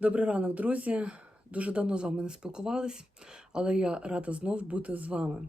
Добрий ранок, друзі. Дуже давно з вами не спілкувались, але я рада знов бути з вами.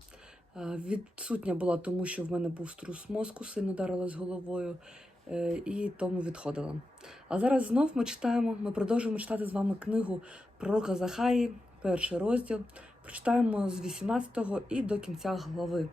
Е, Відсутня була тому, що в мене був струс мозку, сильно дарилась головою е, і тому відходила. А зараз знов ми читаємо, ми продовжуємо читати з вами книгу пророка Захаї, перший розділ. Прочитаємо з 18 і до кінця глави.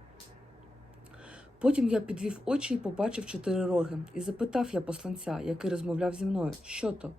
Потім я підвів очі і побачив чотири роги, і запитав я посланця, який розмовляв зі мною, що то.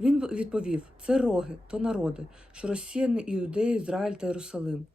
Він відповів: це роги, то народи, що розсіяні Іудею, Ізраїль та Єрусалим.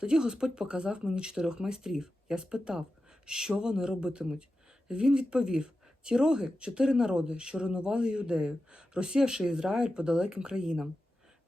Тоді Господь показав мені чотирьох майстрів. Я спитав, що вони робитимуть. Він відповів: ті роги чотири народи, що руйнували Юдею, розсіявши Ізраїль по далеким країнам.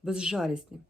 Безжалісні.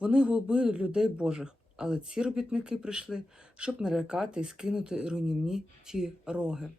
Вони губили людей Божих, але ці робітники прийшли, щоб налякати і скинути руйнівні ті роги.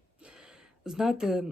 Знаєте,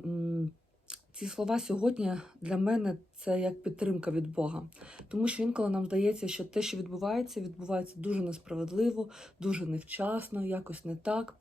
ці слова сьогодні для мене це як підтримка від Бога. Тому що інколи нам здається, що те, що відбувається, відбувається дуже несправедливо, дуже невчасно, якось не так.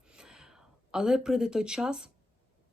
Але прийде той час,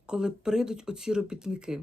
коли прийдуть оці робітники,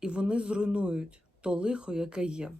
і вони зруйнують то лихо, яке є.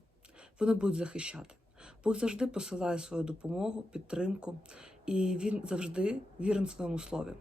Вони будуть захищати. Бог завжди посилає свою допомогу, підтримку, і він завжди вірен своєму слові.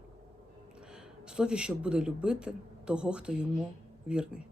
Слові, що буде любити того, хто йому вірний.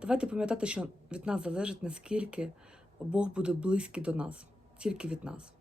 Давайте пам'ятати, що від нас залежить наскільки Бог буде близький до нас, тільки від нас.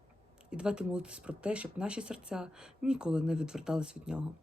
І давайте молитись про те, щоб наші серця ніколи не відвертались від нього.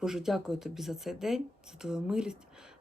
Боже, дякую тобі за цей день, за твою милість.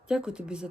Дякую тобі за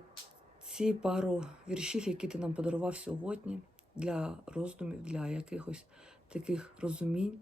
ці пару віршів, які ти нам подарував сьогодні для роздумів, для якихось таких розумінь.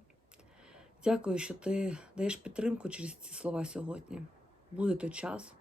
Дякую, що ти даєш підтримку через ці слова сьогодні. Буде той час,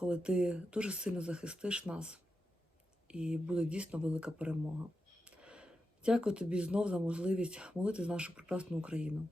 коли ти дуже сильно захистиш нас, і буде дійсно велика перемога. Дякую тобі знов за можливість молити за нашу прекрасну Україну,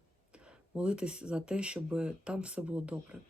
молитись за те, щоб там все було добре,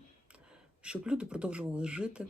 щоб люди продовжували жити,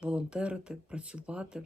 волонтерити, працювати,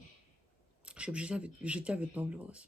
щоб життя, життя відновлювалося.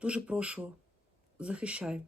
Дуже прошу, захищай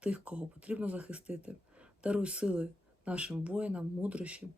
тих, кого потрібно захистити, даруй сили нашим воїнам, мудрощі,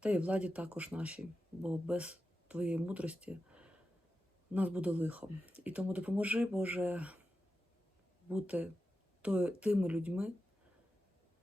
та і владі також нашій, бо без твоєї мудрості нас буде лихо. І тому допоможи, Боже, бути тими людьми,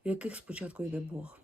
в яких спочатку йде Бог.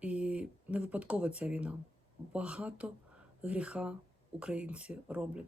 І не випадкова ця війна. Багато гріха українці роблять.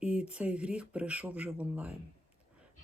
І цей гріх перейшов вже в онлайн.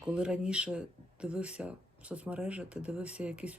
Коли раніше дивився в соцмережі, ти дивився якісь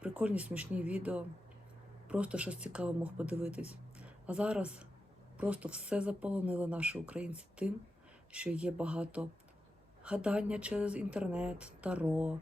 прикольні смішні відео, просто щось цікаве мог подивитись. А зараз просто все заполонили наші українці тим, що є багато гадання через інтернет, таро,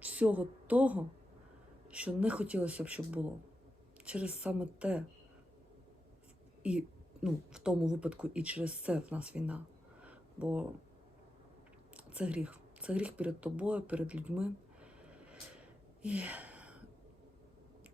всього того, що не хотілося б, щоб було. Через саме те, і ну, в тому випадку і через це в нас війна. Бо це гріх. Це гріх перед тобою, перед людьми. І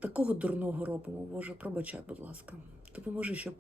такого дурного робимо, Боже, пробачай, будь ласка. Допоможи, щоб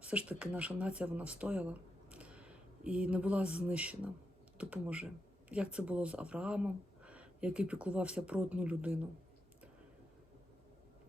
все ж таки наша нація вона встояла і не була знищена. Допоможи. Як це було з Авраамом, який піклувався про одну людину,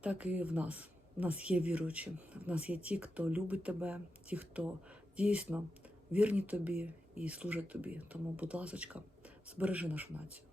так і в нас. В нас є віруючі, в нас є ті, хто любить тебе, ті, хто дійсно вірні тобі і служать тобі. Тому, будь ласка, збережи нашу націю.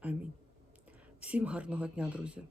Амінь. Всім гарного дня, друзі!